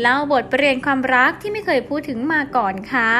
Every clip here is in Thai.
เล่าบทเรียนความรักที่ไม่เคยพูดถึงมาก่อนค่ะ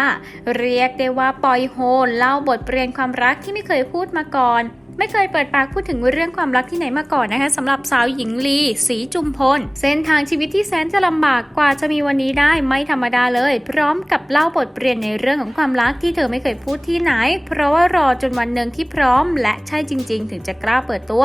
เรียกได้ว่าปอยโฮเล่าบทเรียนความรักที่ไม่เคยพูดมาก่อน ไม่เคยเปิดปากพูดถึงเรื่องความรักที่ไหนมาก่อนนะคะสำหรับสาวหญิงลีสีจุมพล เส้นทางชีวิตที่แสนจะลำบากกว่าจะมีวันนี้ได้ไม่ธรรมดาเลย พร้อมกับเล่าบทเรียนในเรื่องของความรักที่เธอไม่เคยพูดที่ไหน เพราะว่ารอจนวันหนึ่งที่พร้อม และใช่จริง ๆ ถึงจะกล้าเปิดตัว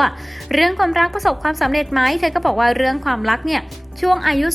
เรื่องความรักประสบความสำเร็จไหมเธอก็บอกว่าเรื่องความรักเนี่ย ช่วงอายุ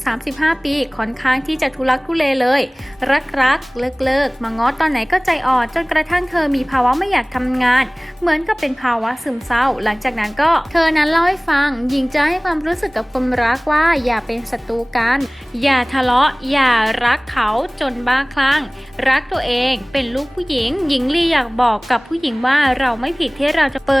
30-35 ปี ค่อนข้างที่จะทุลักทุเลเลย รักรักเลิกเลิกมาง้อตอนไหนก็ใจอ่อนจนกระทั่งเธอมีภาวะไม่อยากทำงาน เหมือนกับเป็นภาวะซึมเศร้า หลังจากนั้นก็เธอนั้นเล่าให้ฟัง หญิงจะให้ความรู้สึกกับคนรักว่าอย่าเป็นศัตรูกัน อย่าทะเลาะ อย่ารักเขาจนบ้าคลั่ง รักตัวเองเป็นลูกผู้หญิง หญิงลีอยากบอกกับผู้หญิงว่าเราไม่ผิดที่เราจะเปิ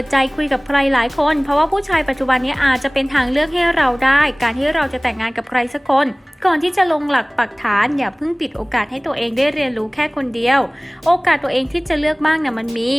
ดใจคุยกับใครหลายคน เพราะว่าผู้ชายปัจจุบันนี้อาจจะเป็นทางเลือกให้เราได้ การที่เราจะแต่งงานกับใครสักคน ก่อนที่จะลงหลักปักฐาน อย่าเพิ่งปิดโอกาสให้ตัวเองได้เรียนรู้แค่คนเดียว โอกาสตัวเองที่จะเลือกบ้างเนี่ยมันมี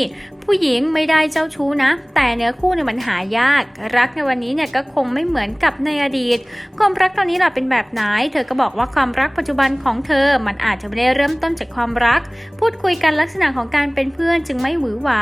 ผู้หญิงไม่ได้เจ้าชู้นะ แต่เนื้อคู่เนี่ยมันหายาก รักในวันนี้เนี่ยก็คงไม่เหมือนกับในอดีต ความรักตอนนี้ล่ะเป็นแบบไหน เธอก็บอกว่าความรักปัจจุบันของเธอ มันอาจจะไม่ได้เริ่มต้นจากความรัก พูดคุยกันลักษณะของการเป็นเพื่อนจึงไม่หวือหวา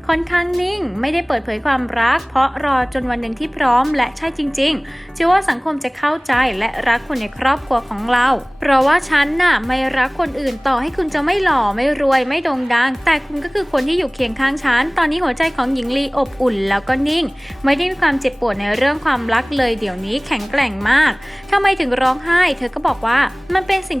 ค่อนข้างนิ่ง ไม่ได้เปิดเผยความรัก เพราะรอจนวันหนึ่งที่พร้อมและใช่จริงๆเชื่อว่าสังคมจะเข้าใจและรักคนในครอบครัวของเรา เพราะว่าฉันน่ะไม่รักคนอื่นต่อให้คุณจะไม่หล่อไม่รวยไม่โด่งดัง แต่คุณก็คือคนที่อยู่เคียงข้างฉัน ตอนนี้หัวใจของหญิงลีอบอุ่นแล้วก็นิ่ง ไม่ได้มีความเจ็บปวดในเรื่องความรักเลยเดี๋ยวนี้แข็งแกร่งมากทำไมถึงร้องไห้ เธอก็บอกว่ามันเป็นสิ่ง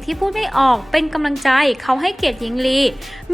ที่พูดไม่ออก เป็นกำลังใจเขาให้เกียรติหญิงลี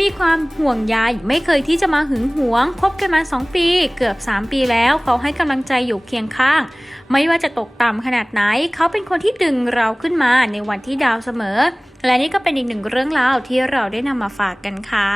มีความห่วงใยไม่เคยที่จะมาหึงหวงคบกันมา 2 ปีเกือบ 3 ปีแล้วเขาให้กำลังใจอยู่เคียงข้าง ไม่ว่าจะตกต่ำขนาดไหน เขาเป็นคนที่ดึงเราขึ้นมาในวันที่ดาวเสมอ และนี่ก็เป็นอีกหนึ่งเรื่องราวที่เราได้นำมาฝากกันค่ะ